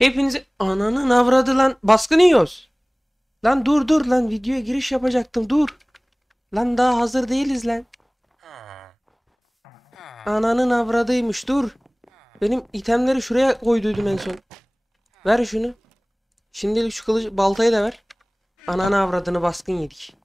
Hepinizi ananın avradı lan baskın yiyoruz. Lan dur dur lan videoya giriş yapacaktım dur. Lan daha hazır değiliz lan. Ananın avradıymış dur. Benim itemleri şuraya koyduydum en son. Ver şunu. Şimdilik şu kılıç baltayı da ver. Ananı avradını baskın yedik.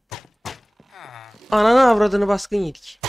Ananı avradını baskın yedik.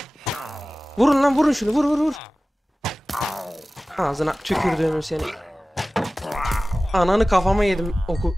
Vurun lan vurun şunu vur vur vur. Ağzına tükürdüğümü seni. Ananı kafama yedim oku.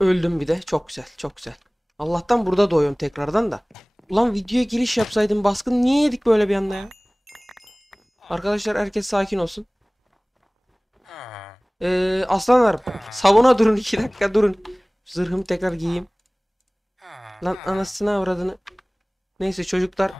Öldüm bir de. Çok güzel çok güzel. Allah'tan burada doğuyorum tekrardan da. Ulan videoya giriş yapsaydım baskın niye yedik böyle bir anda ya? Arkadaşlar herkes sakin olsun. Ee, aslanlarım savuna durun iki dakika durun. Zırhımı tekrar giyeyim. Lan anasını avradını. Neyse çocuklar.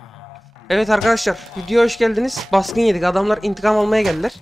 Evet arkadaşlar videoya hoş geldiniz. Baskın yedik adamlar intikam almaya geldiler.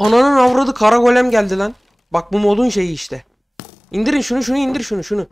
Ananın avradı kara golem geldi lan. Bak bu modun şeyi işte. İndirin şunu şunu indir şunu şunu.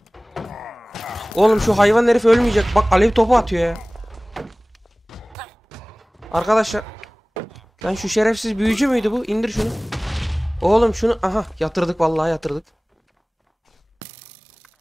Oğlum şu hayvan herif ölmeyecek. Bak alev topu atıyor ya. Arkadaşlar. Lan şu şerefsiz büyücü müydü bu? İndir şunu. Oğlum şunu aha yatırdık vallahi yatırdık.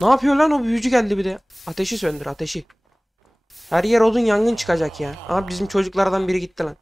Ne yapıyor lan o büyücü geldi bir de. Ateşi söndür ateşi. Her yer odun yangın çıkacak ya. Abi bizim çocuklardan biri gitti lan.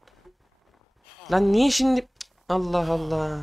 Lan niye şimdi... Allah Allah.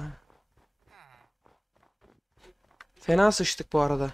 Fena sıçtık bu arada.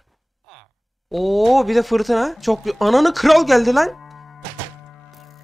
Oo bir de fırtına. Çok ananı kral geldi lan.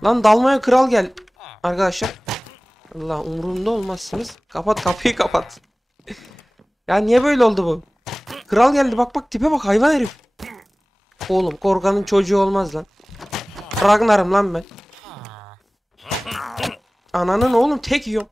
Lan dalmaya kral gel. Arkadaşlar. Allah umurumda olmazsınız. Kapat kapıyı kapat. ya niye böyle oldu bu? Kral geldi bak bak tipe bak hayvan herif. Oğlum korkanın çocuğu olmaz lan. Ragnar'ım lan ben. Ananın oğlum tek yiyorum.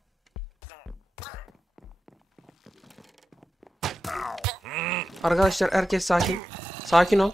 Arkadaşlar herkes sakin. Sakin ol.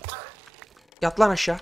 Yat lan aşağı.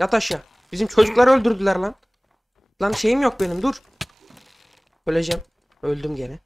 Yat aşağı. Bizim çocukları öldürdüler lan. Lan şeyim yok benim dur. Öleceğim. Öldüm gene.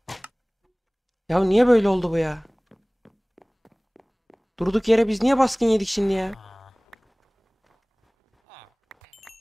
Ya niye böyle oldu bu ya? Durduk yere biz niye baskın yedik şimdi ya?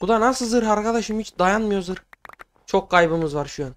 Bu da nasıl zırh arkadaşım hiç dayanmıyor zırh. Çok kaybımız var şu an.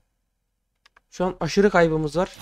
Şu an aşırı kaybımız var.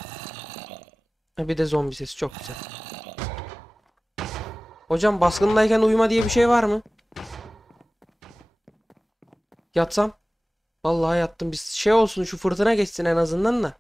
Bir de zombi sesi çok güzel. Hocam baskındayken uyuma diye bir şey var mı? Yatsam. Vallahi yattım. Bir şey olsun şu fırtına geçsin en azından da.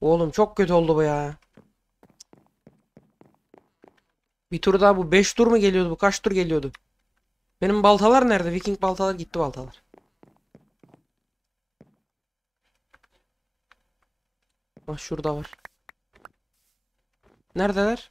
Oğlum çok kötü oldu bu ya. Bir tur daha bu 5 tur mu geliyordu bu? Kaç tur geliyordu? Benim baltalar nerede? Viking baltalar gitti baltalar. Ah şurada var. Neredeler?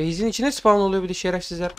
Base'in içine spawn oluyor bir de şerefsizler.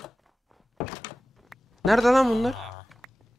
Nerede lan bunlar?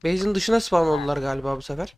Base'in dışına spawn oldular galiba bu sefer.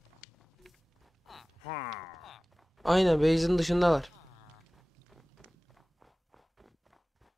Aynen base'in dışındalar.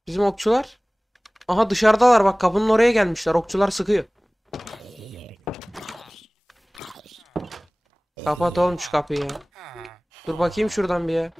Bizim okçular. Aha dışarıdalar bak kapının oraya gelmişler. Okçular sıkıyor. Kapat oğlum kapıyı ya. Dur bakayım şuradan bir ya.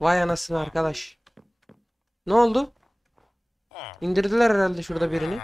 Vay anasını arkadaş. Ne oldu? İndirdiler herhalde şurada birini.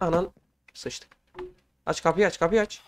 Anan sıçtık. Aç kapıyı aç kapıyı aç.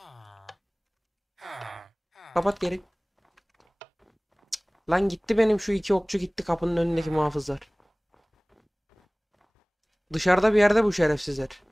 Kapat geri. Lan gitti benim şu iki okçu gitti kapının önündeki muhafızlar. Dışarıda bir yerde bu şerefsizler.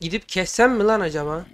Gidip kessem mi lan acaba?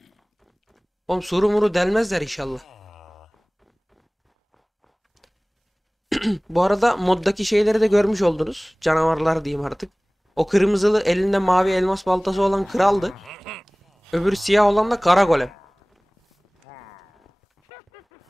Oğlum muru delmezler inşallah. Bu arada moddaki şeyleri de görmüş oldunuz. Canavarlar diyeyim artık. O kırmızılı elinde mavi elmas baltası olan kraldı. Öbürü siyah olan da kara golem.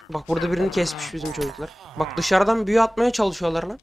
Bak burada birini kesmiş bizim çocuklar. Bak dışarıdan büyü atmaya çalışıyorlar lan.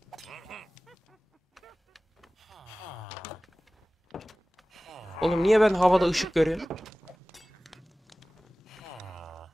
Oğlum niye ben havada ışık görüyorum?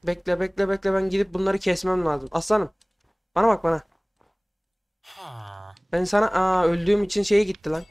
Bekle bekle bekle ben gidip bunları kesmem lazım. Aslanım. Bana bak bana. Ben sana aa öldüğüm için şeye gitti lan.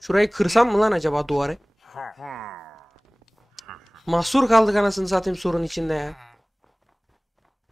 Şurayı kırsam mı lan acaba duvarı? Mahsur kaldık anasını satayım sorun içinde ya.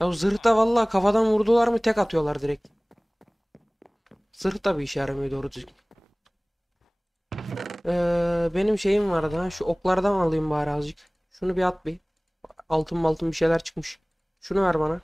Ya zırhta vallahi kafadan vurdular mı tek atıyorlar direkt. Zırh da bir işe yaramıyor doğru düzgün. Ee, benim şeyim vardı ha. Şu oklardan alayım bari azıcık. Şunu bir at bir. Altın altın bir şeyler çıkmış. Şunu ver bana.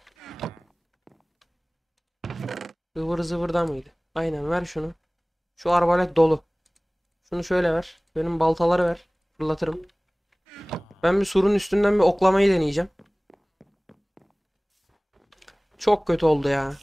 Zıvır zıvırda mıydı? Aynen ver şunu. Şu arbalet dolu. Şunu şöyle ver. Benim baltaları ver. Fırlatırım. Ben bir surun üstünden bir oklamayı deneyeceğim. Çok kötü oldu ya.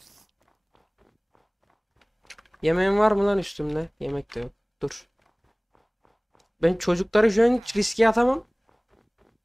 Yemeğim var mı lan üstümde? Yemek de yok. Dur. Ben çocukları şu an hiç riske atamam.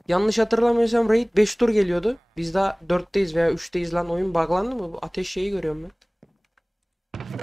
Yanlış hatırlamıyorsam raid 5 tur geliyordu. Biz daha 4'teyiz veya 3'teyiz lan. Oyun buglandı mı? Bu ateş şeyi görüyorum ben.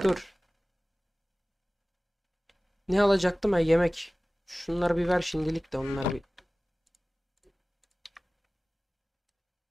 Dur. Ne alacaktım ha? Yemek. Şunları bir ver şimdilik de onları bir.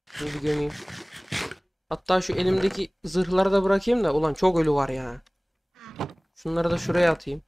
Şunu bir gömeyim. Hatta şu elimdeki zırhları da bırakayım da. Ulan çok ölü var ya. Şunları da şuraya atayım.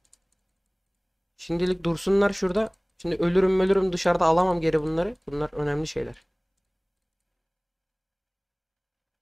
Şimdilik dursunlar şurada. Şimdi ölürüm ölürüm dışarıda alamam geri bunları. Bunlar önemli şeyler.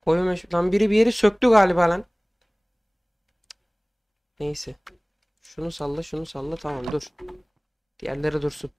Koyun eş- Lan biri bir yeri söktü galiba lan. Neyse. Şunu salla şunu salla tamam dur. Diğerleri dursun.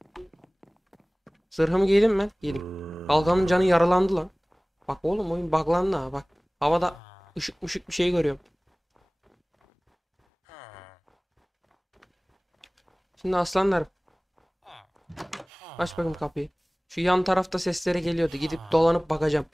Zırhımı giydim ben. Giydim. Kalkanın canı yaralandı lan. Bak oğlum oyun buglandı ha bak. Havada ışık mışık bir şey görüyorum. Şimdi aslanlarım. Aç bakayım kapıyı. Şu yan tarafta sesleri geliyordu. Gidip dolanıp bakacağım.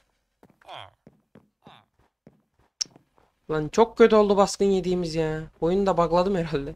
Lan çok kötü oldu baskın yediğimiz ya. Oyunu da bugladım herhalde.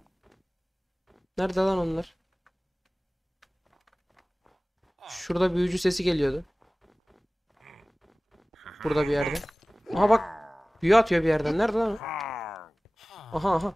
Nerede lan onlar? Şurada büyücü sesi geliyordu. Burada bir yerde. Aha bak. Büyü atıyor bir yerden. Nerede lan? Aha aha.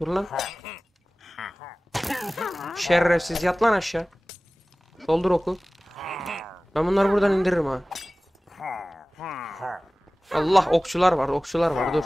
Dur lan. Şerefsiz yat lan aşağı. Doldur oku. Ben bunları buradan indiririm ha. Allah okçular var okçular var dur.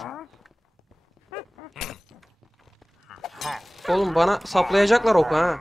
Oğlum bana saplayacaklar oku ha.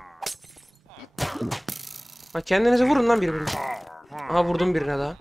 Ha kendinizi vurun lan birbirinize. Aha vurdum birine daha.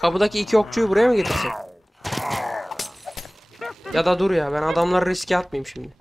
Kapıdaki iki okçuyu buraya mı getirsek? Ya da dur ya ben adamları riske atmayayım şimdi.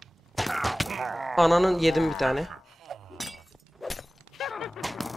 Ananın yedim bir tane.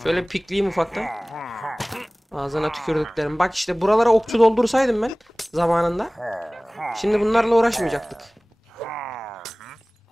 Şöyle pikleyeyim ufaktan. Ağzına tükürdüklerim. Bak işte buralara okçu doldursaydım ben zamanında. Şimdi bunlarla uğraşmayacaktık.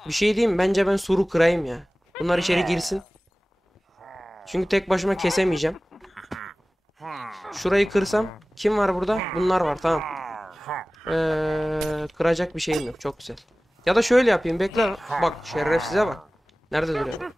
Bir şey diyeyim? Bence ben suru kırayım ya. Bunlar içeri girsin. Çünkü tek başıma kesemeyeceğim. Şurayı kırsam kim var burada? Bunlar var tamam. Ee, kıracak bir şeyim yok. Çok güzel. Ya da şöyle yapayım. Bekle. Bak şerefsize bak. Nerede duruyor?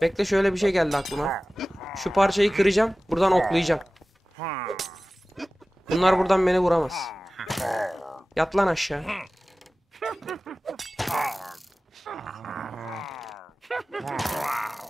Bekle şöyle bir şey geldi aklıma. Şu parçayı kıracağım. Buradan oklayacağım. Bunlar buradan beni vuramaz. Yat lan aşağı.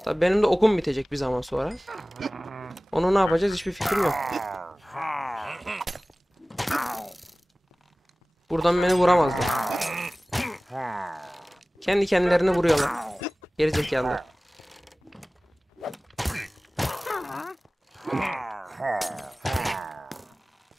Tabii benim de okum bitecek bir zaman sonra. Onu ne yapacağız hiçbir fikrim yok. Buradan beni vuramazlar. Kendi kendilerini vuruyorlar. Gerizekalılar.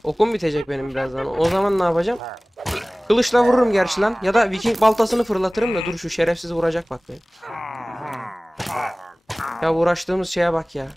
Okum bitecek benim birazdan. O zaman ne yapacağım? Kılıçla vururum gerçi lan. Ya da Viking baltasını fırlatırım da dur şu şerefsiz vuracak bak beni. Ya uğraştığımız şeye bak ya.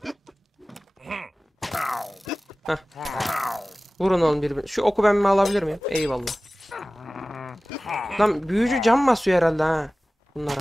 Heh. Vurun oğlum birbirine. Şu oku ben mi alabilir miyim? Eyvallah. Lan büyücü cam basıyor herhalde ha. Bunlara.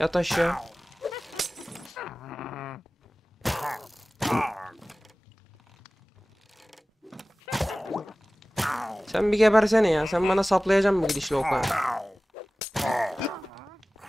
Yat aşağı. Sen bir gebersene ya. Sen bana saplayacaksın bu gidişle oku.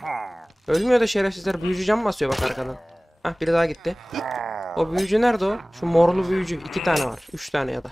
ha. Ölmüyor da şerefsizler. Büyücü cam basıyor bak arkadan. Hah biri daha gitti. O büyücü nerede o? Şu morlu büyücü. iki tane var. Üç tane ya da.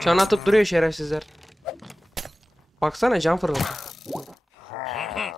Can atıp duruyor şerefsizler. Baksana can fırlatıyor.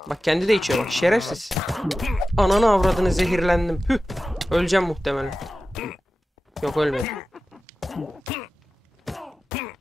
Bak kendi de içiyor bak. Şerefsiz. Ananı avradını zehirlendim. Hüh. Öleceğim muhtemelen. Yok ölmedim.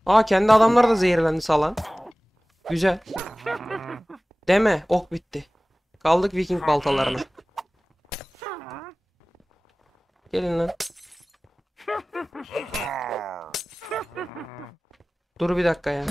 Aa kendi adamlar da zehirlendi salan. Güzel. Deme ok bitti. Kaldık viking baltalarına. Gelin lan. Dur bir dakika ya.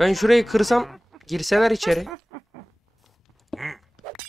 Ben şurayı kırsam girseler içeri.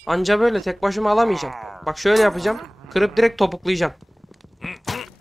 Anca böyle tek başıma alamayacağım. Bak şöyle yapacağım. Kırıp direkt topuklayacağım.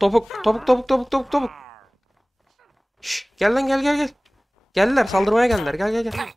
Topuk, topuk, topuk, topuk, topuk, topuk. Şş, gel lan gel gel gel. Geldiler saldırmaya geldiler. Gel gel gel.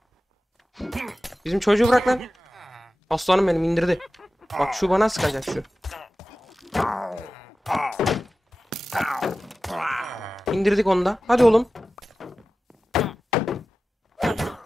Bizim çocuğu bırak lan. Aslanım benim indirdi. Bak şu bana sıkacak şu. İndirdik onu da. Hadi oğlum.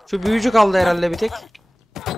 Şu büyücü kaldı herhalde bir tek.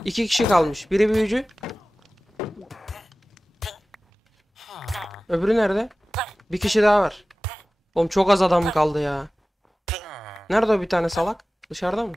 İki kişi kalmış. Biri büyücü. Öbürü nerede? Bir kişi daha var. Oğlum çok az adam kaldı ya. Nerede o bir tane salak? Dışarıda mı?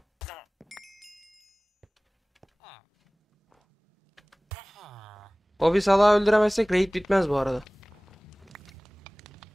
O bir salağı öldüremezsek raid bitmez bu arada.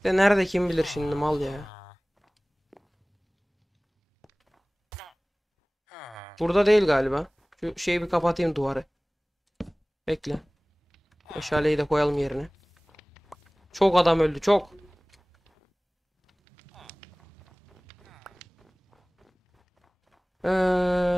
De nerede kim bilir şimdi mal ya. Burada değil galiba. Şu şeyi bir kapatayım duvarı. Bekle. Meşaleyi de koyalım yerine. Çok adam öldü çok. Ee,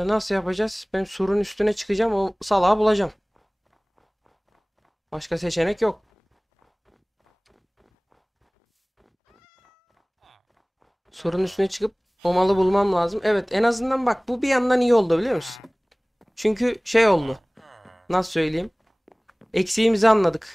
nasıl yapacağız? Ben surun üstüne çıkacağım o salağı bulacağım. Başka seçenek yok. Surun üstüne çıkıp o malı bulmam lazım. Evet en azından bak bu bir yandan iyi oldu biliyor musun? Çünkü şey oldu. Nasıl söyleyeyim? Eksiğimizi anladık.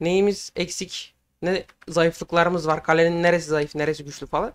Neyimiz eksik? Ne zayıflıklarımız var? Kalenin neresi zayıf, neresi güçlü falan.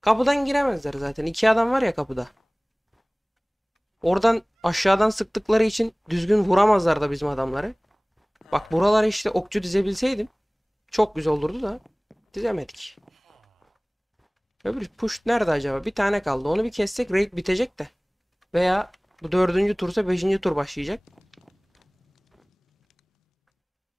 Kapıdan giremezler zaten. İki adam var ya kapıda. Oradan aşağıdan sıktıkları için düzgün vuramazlar da bizim adamları. Bak buralara işte okçu dizebilseydim çok güzel olurdu da dizemedik. Öbür push nerede acaba? Bir tane kaldı. Onu bir kessek raid bitecek de. Veya bu dördüncü tursa beşinci tur başlayacak.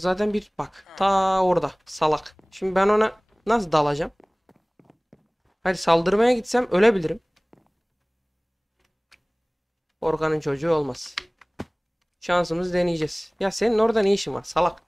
Zaten bir bak. Ta orada. Salak. Şimdi ben ona nasıl dalacağım? Hayır saldırmaya gitsem ölebilirim. Orkan'ın çocuğu olmaz. Şansımızı deneyeceğiz. Ya senin orada ne işin var salak?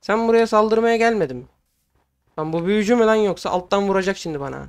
Sen buraya saldırmaya gelmedin mi? Lan bu büyücü mü lan yoksa alttan vuracak şimdi bana.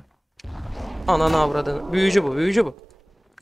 Ananı avradını. Büyücü bu büyücü bu.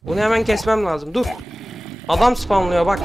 Bunu hemen kesmem lazım. Dur. Adam spamlıyor bak.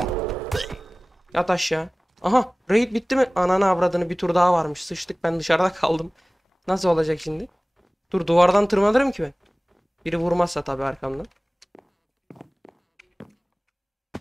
Yat aşağı. Aha raid bitti mi? Ananı avradını bir tur daha varmış. Sıçtık ben dışarıda kaldım. Nasıl olacak şimdi? Dur duvardan tırmanırım ki ben. Biri vurmazsa tabii arkamdan.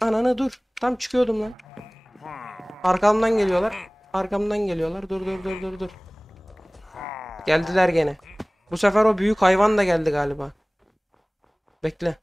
Ananı dur. Tam çıkıyordum lan. Arkamdan geliyorlar. Arkamdan geliyorlar. Dur dur dur dur dur. Geldiler gene. Bu sefer o büyük hayvan da geldi galiba. Bekle.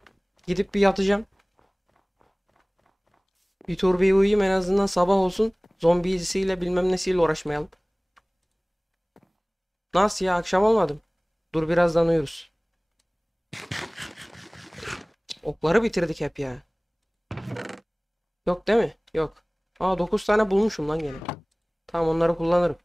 Gidip bir yatacağım. Bir tur bir uyuyayım en azından sabah olsun. Zombisiyle bilmem nesiyle uğraşmayalım. Nasıl ya akşam olmadım. Dur birazdan uyuruz. Okları bitirdik hep ya. Yok değil mi? Yok. Aa 9 tane bulmuşum lan gene. Tamam onları kullanırım.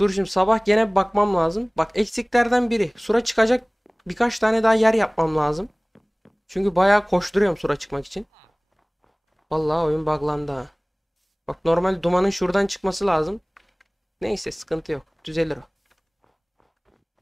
Dur şimdi sabah gene bakmam lazım. Bak eksiklerden biri. Sura çıkacak birkaç tane daha yer yapmam lazım. Çünkü bayağı koşturuyorum sura çıkmak için. Vallahi oyun buglandı ha. Bak normal dumanın şuradan çıkması lazım. Neyse sıkıntı yok. Düzelir o.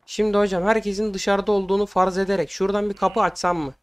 Şimdi hocam herkesin dışarıda olduğunu farz ederek şuradan bir kapı açsam mı?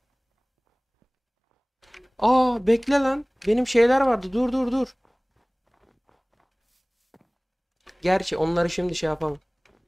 Aa bekle lan. Benim şeyler vardı. Dur dur dur. Gerçi onları şimdi şey yapamam.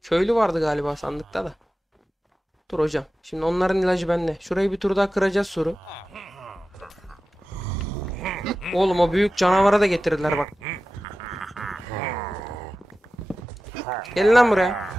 Köylü vardı galiba sandıkta da. Dur hocam. Şimdi onların ilacı bende. Şurayı bir tur daha kıracağız soru. Oğlum o büyük canavara da getirdiler bak. Gelin lan buraya.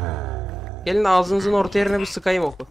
Gelin ağzınızın orta yerine bir sıkayım oku.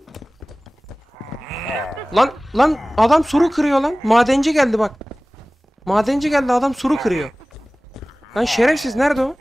Lan lan adam suru kırıyor lan. Madenci geldi bak. Madenci geldi adam suru kırıyor. Lan şerefsiz nerede o?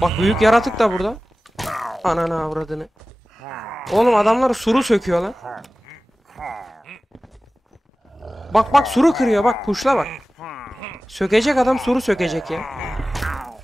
Bak büyük yaratık da burada. Ananı avradını. Oğlum adamlar suru söküyor lan. Bak bak suru kırıyor bak puşla bak. Sökecek adam suru sökecek ya.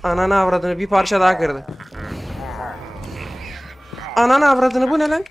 Ananı avradını bir parça daha kırdı. Ananı avradını bu ne lan?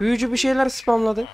Büyücü bir şeyler spamladı.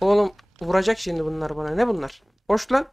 Oğlum vuracak şimdi bunlar bana. Ne bunlar? Hoş lan.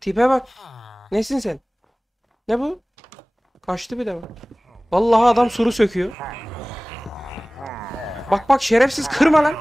Tipe bak. Nesin sen? Ne bu? Kaçtı bir de bak. Vallahi adam suru söküyor. Bak bak şerefsiz kırma lan.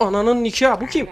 Ananın nikahı bu kim?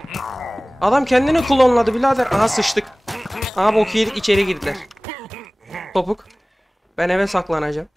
Adam kendini klonladı birader. Aha sıçtık. Aha bok yedik içeri girdiler. Topuk. Ben eve saklanacağım.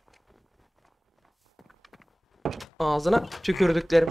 Ağzına tükürdüklerim.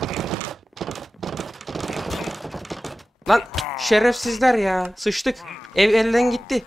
Lan şerefsizler ya. Sıçtık. Ev elden gitti.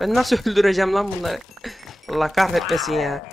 Ben nasıl öldüreceğim lan bunları? Allah kahretmesin ya.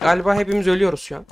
Galiba hepimiz ölüyoruz şu an.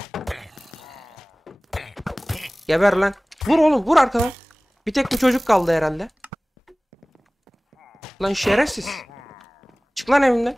Geber lan. Vur oğlum vur arkadan. Bir tek bu çocuk kaldı herhalde. Lan şerefsiz. Çık lan evimden.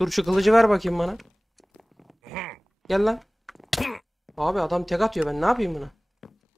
Dur şu kılıcı ver bakayım bana. Gel lan. Abi adam tek atıyor ben ne yapayım buna?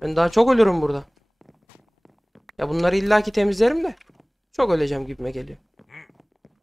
Ben daha çok ölürüm burada. Ya bunları illaki temizlerim de. Çok öleceğim gibime geliyor.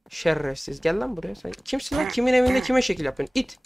Şerefsiz. Gel lan buraya sen. Kimsin lan? Kimin evinde kime şekil yapıyorsun? İt.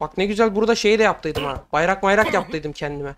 Bak ne güzel burada şeyi de yaptıydım ha. Bayrak bayrak yaptıydım kendime.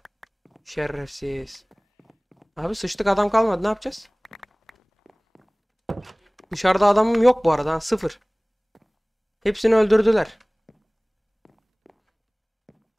Şerefsiz. Abi sıçtık adam kalmadı ne yapacağız? Dışarıda adamım yok bu arada ha, sıfır. Hepsini öldürdüler.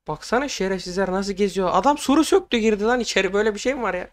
Baksana şerefsizler nasıl geziyor. Adam suru söktü girdi lan içeri böyle bir şey mi var ya?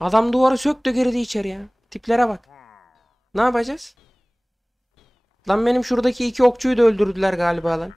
Adam duvarı söktü girdi içeri ya. Tiplere bak. Ne yapacağız? Lan benim şuradaki iki okçuyu da öldürdüler galiba lan.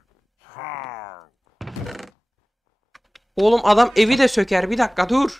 Oğlum adam evi de söker. Bir dakika dur.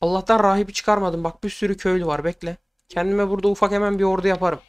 Allah'tan rahibi çıkarmadım. Bak bir sürü köylü var. Bekle. Kendime burada ufak hemen bir ordu yaparım.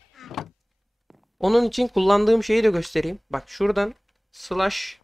Onun için kullandığım şeyi de göstereyim. Bak şuradan slash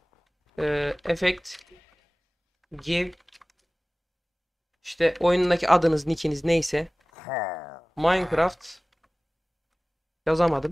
e, effect give işte oyundaki adınız, nickiniz neyse Minecraft yazamadım.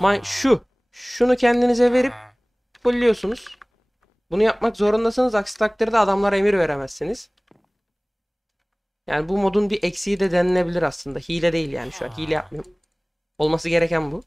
Min şu şunu kendinize verip fulluyorsunuz. Bunu yapmak zorundasınız. Aksi takdirde adamlara emir veremezsiniz. Yani bu modun bir eksiği de denilebilir aslında. Hile değil yani şu an. Hile yapmıyorum. Olması gereken bu.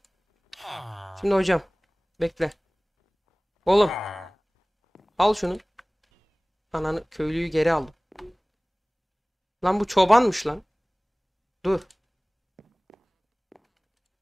Şimdi hocam. Bekle. Oğlum. Al şunu. Ananı köylüyü geri aldım. Lan bu çobanmış lan. Dur.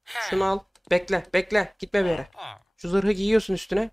Şunu al. Bekle. Bekle. Gitme bir yere. Şu zırhı giyiyorsun üstüne.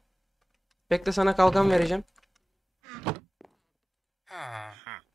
Bekle sana kalkan vereceğim.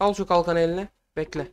Al şu kalkanı eline. Bekle.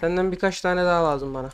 Senden birkaç tane daha lazım bana.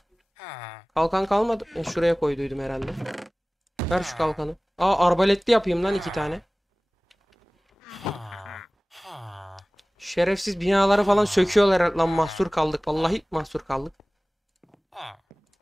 Kalkan kalmadı. E, şuraya koyduydum herhalde. Ver şu kalkanı. Aa arbaletli yapayım lan iki tane. Şerefsiz binaları falan söküyorlar lan mahsur kaldık. Vallahi mahsur kaldık.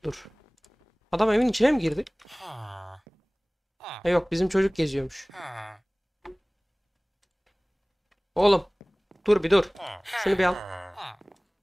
Dur. Adam evin içine mi girdi? Ha yok bizim çocuk geziyormuş. Oğlum. Dur bir dur. Şunu bir al.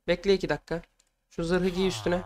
Bekle iki dakika. Şu zırhı giy üstüne.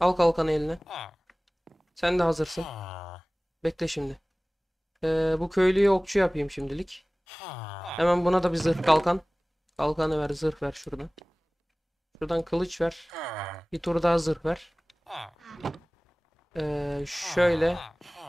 Al kalkanı eline. Sen de hazırsın. Bekle şimdi. Ee, bu köylüyü okçu yapayım şimdilik. Hemen buna da bir zırh kalkan. Kalkanı ver zırh ver şuradan. Şuradan kılıç ver. Bir tur daha zırh ver. Ee, şöyle.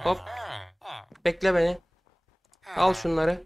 Hop. Bekle beni. Al şunları.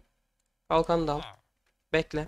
Kalkan da. Bekle.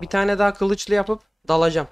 Bir tane daha kılıçlı yapıp dalacağım.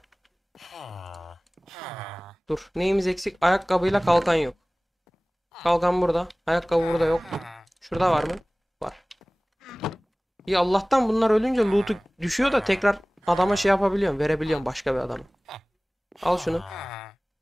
Dur. Neyimiz eksik? Ayakkabıyla kalkan yok. Kalkan burada. Ayakkabı burada yok. Şurada var mı? Var. İyi Allah'tan bunlar ölünce loot'u düşüyor da tekrar adama şey yapabiliyorum. Verebiliyorum başka bir adama. Al şunu.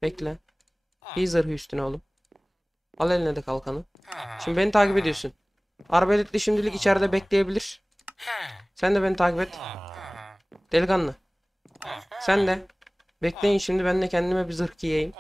Bekle. İyi zırhı üstüne oğlum. Al eline de kalkanı. Şimdi beni takip ediyorsun. Arbeletli şimdilik içeride bekleyebilir. Sen de beni takip et. Delikanlı. Sen de. Bekleyin şimdi ben de kendime bir zırh giyeyim.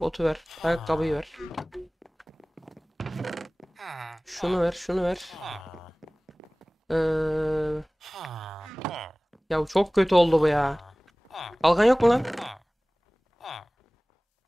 Botu ver. Ayakkabıyı ver. Şunu ver, şunu ver. Ee, ya çok kötü oldu bu ya. Kalkan yok mu lan?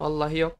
Vallahi yok.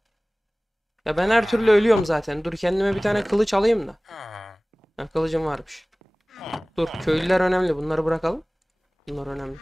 Ya ben her türlü ölüyorum zaten. Dur kendime bir tane kılıç alayım da. Ha, kılıcım varmış. Dur köylüler önemli. Bunları bırakalım. Bunlar önemli.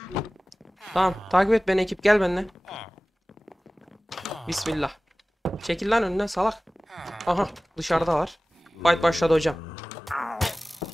Tamam takip et beni ekip gel benimle. Bismillah. Çekil lan önüne salak. Aha dışarıda var. Fight başladı hocam.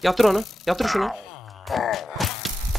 Yatır onu. Yatır şunu.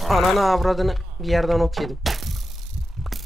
Ananı avradını bir yerden ok yedim.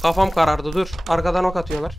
Kafam karardı dur. Arkadan ok atıyorlar.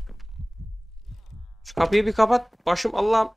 Kapıyı bir kapat. Başım Allah'ım.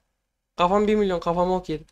Kafam bir milyon kafama ok yedim.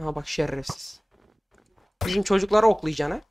Aha bak şerefsiz. Bizim çocukları oklayacaksın ha.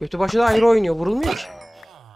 Götü başı da ayrı oynuyor. Vurulmuyor ki.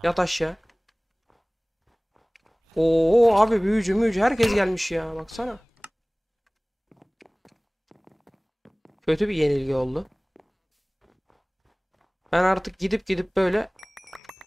Yat aşağı. Oo abi büyücü müyücü herkes gelmiş ya. Baksana. Kötü bir yenilgi oldu. Ben artık gidip gidip böyle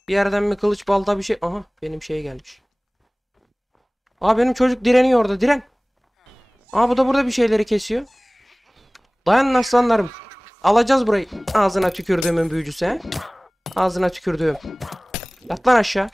bir yerden bir kılıç balta bir şey. Aha benim şey gelmiş. Aa benim çocuk direniyor orada diren. Aa bu da burada bir şeyleri kesiyor. Dayanın aslanlarım. Alacağız burayı. Ağzına tükürdüğümün büyücüsü he. Ağzına tükürdüğüm. Yat lan aşağı.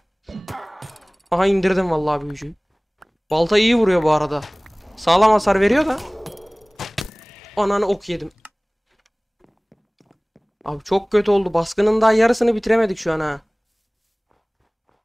Aha indirdim vallahi büyücüyü. Balta iyi vuruyor bu arada. Sağlam hasar veriyor da. Ananı ok yedim. Abi çok kötü oldu. Baskının daha yarısını bitiremedik şu an ha.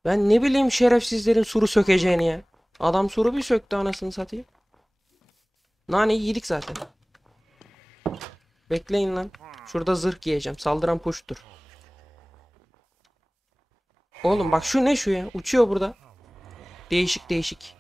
Ben ne bileyim şerefsizlerin suru sökeceğini ya. Adam suru bir söktü anasını satayım. Naneyi yedik zaten. Bekleyin lan. Şurada zırh giyeceğim. Saldıran puştur. Oğlum bak şu ne şu ya? Uçuyor burada. Değişik değişik.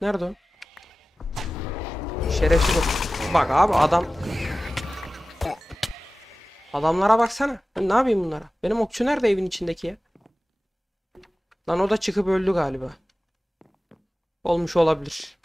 Nerede o? Şerefsiz. Bak abi adam. Adamlara baksana. Ben ne yapayım bunlara? Benim okçu nerede evin içindeki ya? Lan o da çıkıp öldü galiba. Olmuş olabilir.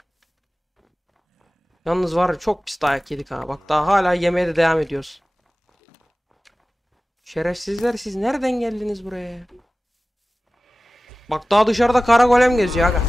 Yalnız var çok pis dayak yedik ha. Bak daha hala yemeye de devam ediyoruz. Şerefsizler siz nereden geldiniz buraya? ya? Bak daha dışarıda kara golem geziyor aga.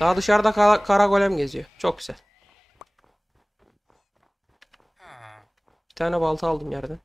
Daha dışarıda kara, kara golem geziyor. Çok güzel. Bir tane balta aldım yerden.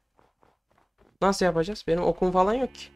Nasıl yapacağız? Benim okum falan yok ki.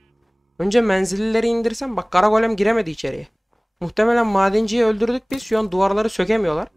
Önce menzillileri indirsem bak kara giremedi içeriye. Muhtemelen madenciyi öldürdük biz. Şu an duvarları sökemiyorlar.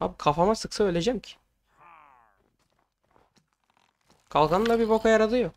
Abi kafama sıksa öleceğim ki. Kalkanın da bir boka yaradı yok.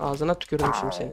Ağzına tükürdüm şimdi seni.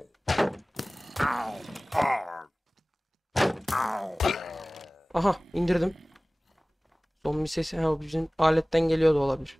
Aha indirdim. Zombi sesi ha, bizim aletten geliyor da olabilir.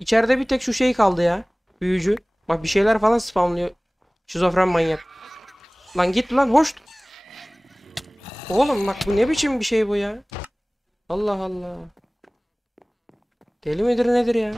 İçeride bir tek şu şey kaldı ya. Büyücü. Bak bir şeyler falan spamlıyor. Şizofren manyak. Lan git lan hoş. Oğlum bak bu ne biçim bir şey bu ya. Allah Allah. Deli midir nedir ya?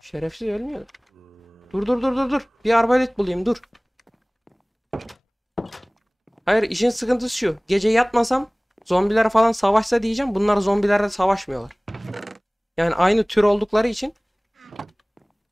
Şerefsiz ölmüyor. Dur dur dur dur dur. Bir arbalet bulayım dur. Hayır işin sıkıntısı şu. Gece yatmasam zombiler falan savaşsa diyeceğim. Bunlar zombilerle savaşmıyorlar. Yani aynı tür oldukları için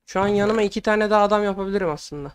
şu an yanıma iki tane daha adam yapabilirim aslında.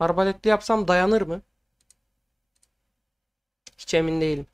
Arbaletli yapsam dayanır mı? Hiç emin değilim.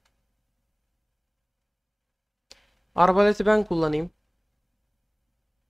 Arbaleti ben kullanayım.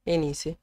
En iyisi.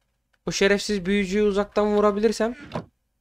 O şerefsiz büyücüyü uzaktan vurabilirsem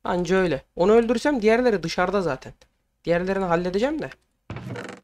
anca öyle. Onu öldürsem diğerleri dışarıda zaten. Diğerlerini halledeceğim de.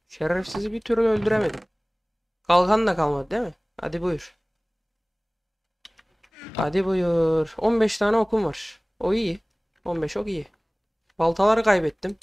Şerefsizi bir türlü öldüremedim. Kalkan da kalmadı değil mi? Hadi buyur. Hadi buyur. 15 tane okum var. O iyi. 15 ok iyi. Baltaları kaybettim.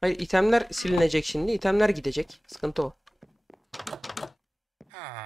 Hayır itemler silinecek şimdi. İtemler gidecek. Sıkıntı o.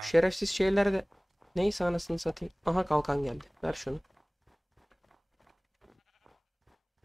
Şerefsiz şeyler de Neyse anasını satayım. Aha kalkan geldi. Ver şunu.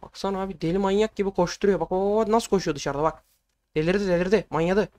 Baksana abi deli manyak gibi koşturuyor. Bak o nasıl koşuyor dışarıda bak. Delirdi delirdi. Manyadı.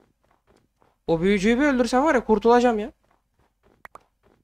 O büyücüyü bir öldürsem var ya kurtulacağım ya.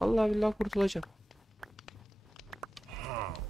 Allah billahi kurtulacağım.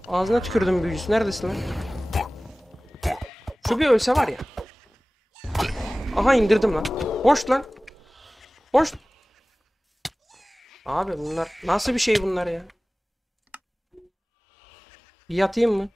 Ağzına tükürdüm büyücüsü. Neredesin lan? Şu bir ölse var ya. Aha indirdim lan. Hoş lan. Hoş. Abi bunlar nasıl bir şey bunlar ya? Bir yatayım mı?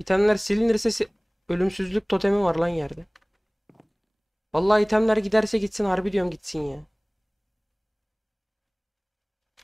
İtemler silinirse si- ölümsüzlük totemi var lan yerde. Vallahi itemler giderse gitsin harbi diyorum gitsin ya.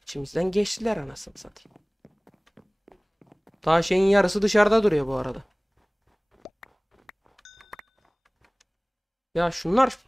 İçimizden geçtiler anasını satayım. Daha şeyin yarısı dışarıda duruyor bu arada. Ya şunlar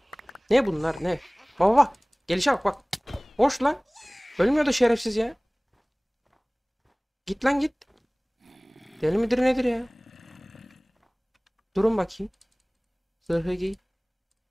ne bunlar ne? Baba bak gelişe bak bak. Hoş lan. Ölmüyor da şerefsiz ya. Git lan git. Deli midir nedir ya? Durun bakayım. Zırhı giy.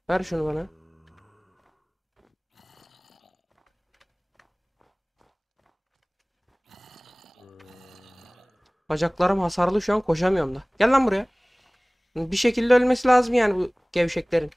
Ver şunu bana. Bacaklarım hasarlı şu an koşamıyorum da. Gel lan buraya. Bir şekilde ölmesi lazım yani bu gevşeklerin.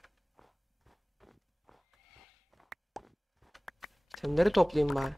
Temleri toplayayım bari.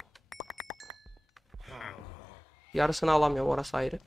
Yarısını alamıyorum orası ayrı.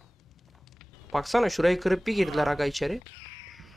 Baksana şurayı kırıp bir girdiler aga içeri.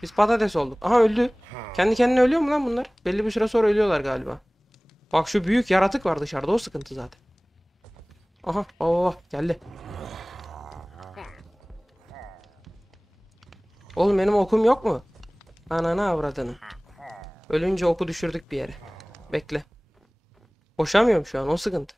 Biz patates olduk. Aha öldü. Kendi kendine ölüyor mu lan bunlar? Belli bir süre sonra ölüyorlar galiba. Bak şu büyük yaratık var dışarıda o sıkıntı zaten. Aha oh geldi. Oğlum benim okum yok mu? Ananı avradını. Ölünce oku düşürdük bir yere. Bekle. Koşamıyorum şu an o sıkıntı.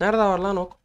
Nerede var lan ok?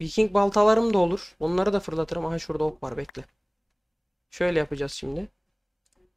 Viking baltalarım da olur. Onları da fırlatırım. Aha şurada ok var bekle. Şöyle yapacağız şimdi.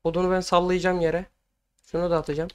Odunu ben sallayacağım yere. Şunu da atacağım.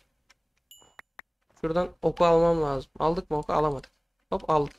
Şuradan oku almam lazım. Aldık mı oku? Alamadık. Hop aldık.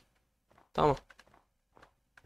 Tamam.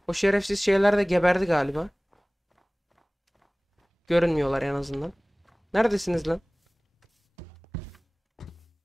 O şerefsiz şeyler de geberdi galiba. Görünmüyorlar en azından. Neredesiniz lan?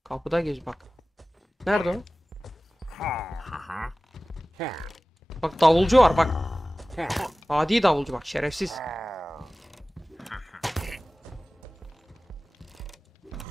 Kapıda geç bak. Nerede o? Bak davulcu var bak. Adi davulcu bak şerefsiz.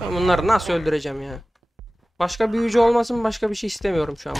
Ben bunları nasıl öldüreceğim ya? Başka büyücü olmasın başka bir şey istemiyorum şu an.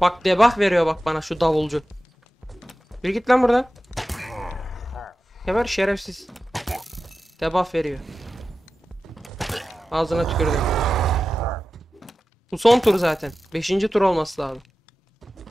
Bak debuff veriyor bak bana şu davulcu. Bir git lan buradan. Geber şerefsiz. Debuff veriyor. Ağzına tükürdüm. Bu son tur zaten. Beşinci tur olması lazım.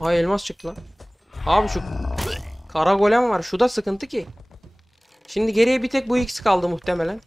Ay elmas çıktı lan. Abi şu kara golem var. Şu da sıkıntı ki. Şimdi geriye bir tek bu ikisi kaldı muhtemelen.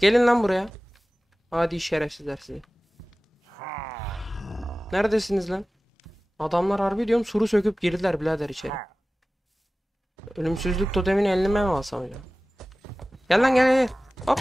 Gelin lan buraya. Hadi şerefsizler sizi. Neredesiniz lan? Adamlar harbi diyorum suru söküp girdiler birader içeri. Ölümsüzlük totemini elime mi alsam hocam? Gel lan gel gel. Hop.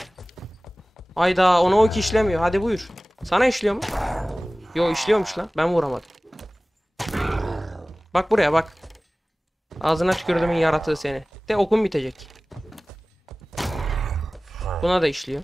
Ayda ona o ki işlemiyor. Hadi buyur. Sana işliyor mu? Yo işliyormuş lan. Ben vuramadım. Bak buraya bak. Ağzına tükürdümün yaratığı seni. De okun bitecek. Buna da işliyor.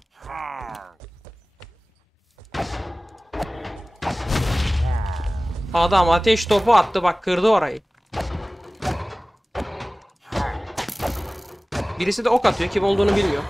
Adam ateş topu attı bak kırdı orayı. Birisi de ok atıyor kim olduğunu bilmiyor.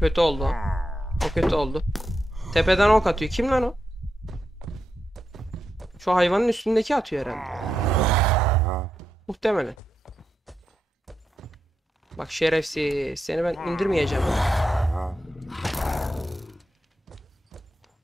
Kötü oldu. O kötü oldu. Tepeden ok atıyor. Kim lan o? Şu hayvanın üstündeki atıyor herhalde. Muhtemelen. Bak şerefsiz. Seni ben indirmeyeceğim.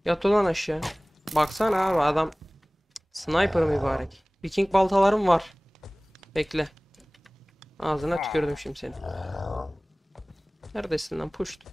Yat ulan aşağı. Baksana abi adam sniper mübarek. Viking baltalarım var. Bekle. Ağzına tükürdüm şimdi seni. Neredesin lan puşt.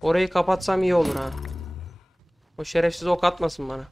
Orayı kapatsam iyi olur ha. O şerefsiz ok atmasın bana.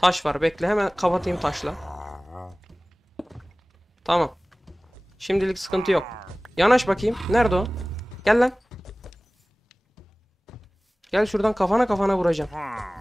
Taş var bekle hemen kapatayım taşla. Tamam. Şimdilik sıkıntı yok. Yanaş bakayım. Nerede o? Gel lan. Gel şuradan kafana kafana vuracağım.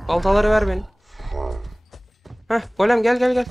Baltaları ver benim. Heh golem gel gel gel.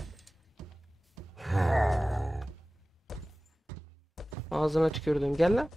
Ağzına tükürdüm. Gel lan.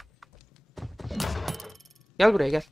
Gel buraya gel.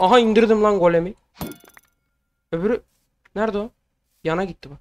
Aha indirdim lan golemi. Öbürü nerede o? Yana gitti bu.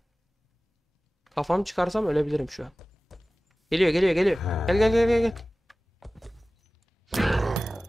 Kafam çıkarsam ölebilirim şu an. Geliyor geliyor geliyor. Gel gel gel gel gel.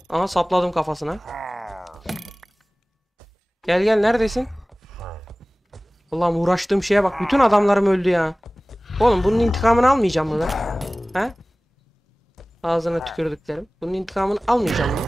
Aha sapladım kafasına. Gel gel neredesin? Allah'ım uğraştığım şeye bak. Bütün adamlarım öldü ya. Oğlum bunun intikamını almayacağım mı ben? He? Ağzına tükürdüklerim. Bunun intikamını almayacağım mı?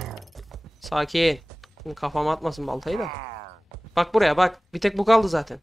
Sakin. Şimdi kafama atmasın baltayı da. Bak buraya bak. Bir tek bu kaldı zaten.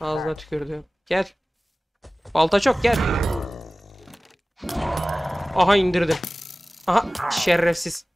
Ağzına tükürdü. Gel. Balta çok gel. Aha indirdim. Aha şerefsiz.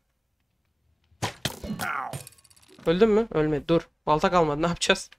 Öldün mü? Ölmedi. Dur. Balta kalmadı. Ne yapacağız?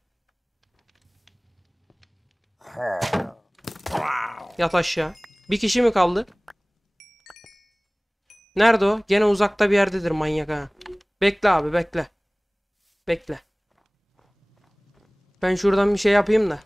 Yat aşağı. Bir kişi mi kaldı? Nerede o? Gene uzakta bir yerdedir manyak ha. Bekle abi bekle. Bekle. Ben şuradan bir şey yapayım da.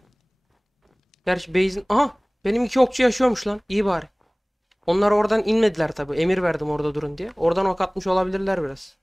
Gerçi base'in... Aha! Benim iki okçu yaşıyormuş lan. İyi bari. Onlar oradan inmediler tabi. Emir verdim orada durun diye. Oradan ok atmış olabilirler biraz.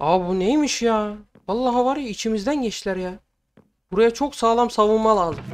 Aa bu neymiş ya? Vallahi var ya içimizden geçtiler ya. Buraya çok sağlam savunma lazım.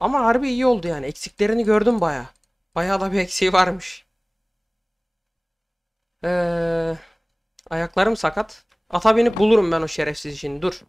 Ama harbi iyi oldu yani. Eksiklerini gördüm baya. Baya da bir eksiği varmış. Ee, ayaklarım sakat. Ata binip bulurum ben o şerefsiz işini. Dur.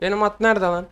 Benim at nerede lan?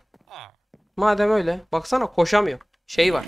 Madem öyle. Baksana koşamıyor. Şey var.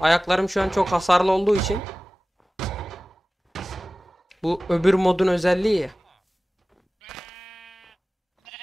Ayaklarım şu an çok hasarlı olduğu için. Bu öbür modun özelliği ya.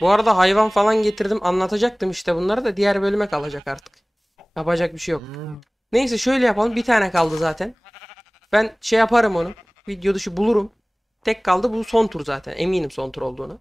Bu arada hayvan falan getirdim. Anlatacaktım işte bunları da diğer bölüme kalacak artık. Yapacak bir şey yok. Neyse şöyle yapalım. Bir tane kaldı zaten. Ben şey yaparım onu. Video dışı bulurum. Tek kaldı bu son tur zaten. Eminim son tur olduğunu.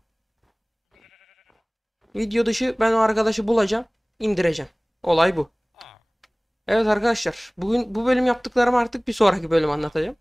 Video dışı ben o arkadaşı bulacağım. indireceğim. Olay bu. Evet arkadaşlar. Bugün bu bölüm yaptıklarımı artık bir sonraki bölüm anlatacağım.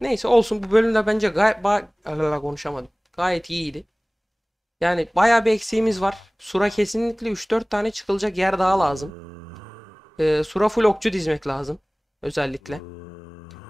Neyse olsun bu bölümde bence gayet konuşamadım. Gayet iyiydi. Yani bayağı bir eksiğimiz var. Sura kesinlikle 3-4 tane çıkılacak yer daha lazım. Ee, sura full okçu dizmek lazım. Özellikle.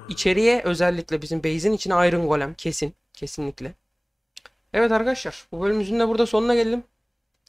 İçeriye özellikle bizim base'in içine Iron Golem kesin. Kesinlikle. Evet arkadaşlar bu bölümümüzün de burada sonuna geldim.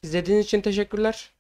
İzlediğiniz için teşekkürler.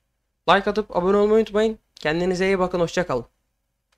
Like atıp abone olmayı unutmayın. Kendinize iyi bakın. Hoşçakalın.